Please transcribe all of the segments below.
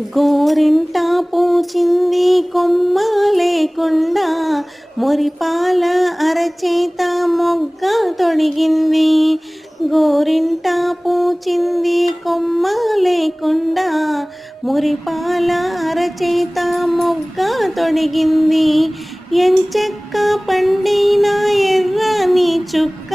గోరింట పూచింది కొమ్మ లేకుండా మురిపాల అరచేత మొగ్గ తొడిగింది. గోరింట పూచింది కొమ్మ లేకుండా మురిపాల అరచేత మొగ్గ తొడిగింది. ఎంచెక్క పండిన ఎర్రని చుక్క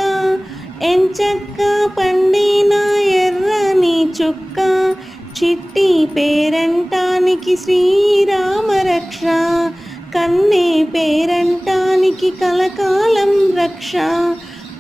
ఎంచెక్క పండిన ఎర్రని చుక్క చిట్టి పేరంటానికి శ్రీరామ రక్ష. కన్నే పేరంటానికి కలకాలం రక్ష.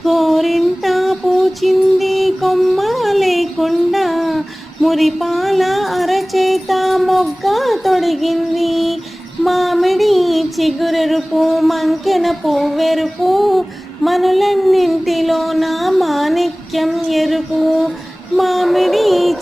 కోరింట పూచింది కొమ్మ లేకుండా మురిపాల అరచేత మొగ్గ తొడిగింది. మామిడి చిగురెరుపు మంకెన పువ్వెరుపు. మనులన్నింటిలో నా మాణిక్యం ఎరుపు.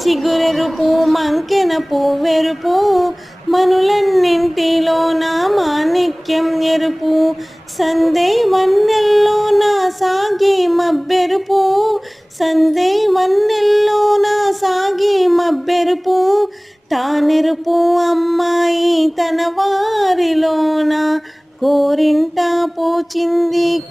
చిగురెరుపు మంకెన పువ్వెరుపు మనులన్నింటిలో నా మాణిక్యం ఎరుపు. సందే వన్నెల్లో నా సాగి మబ్బెరుపు. సందే వన్నెల్లో నా సాగి మబ్బెరుపు. తానెరుపు అమ్మాయి తన వారిలోన. కోరింట పూచింది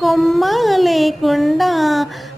కొమ్మ లేకుండా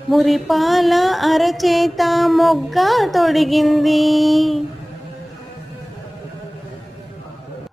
మురిపాల అరచేత మొగ్గ తొడిగింది.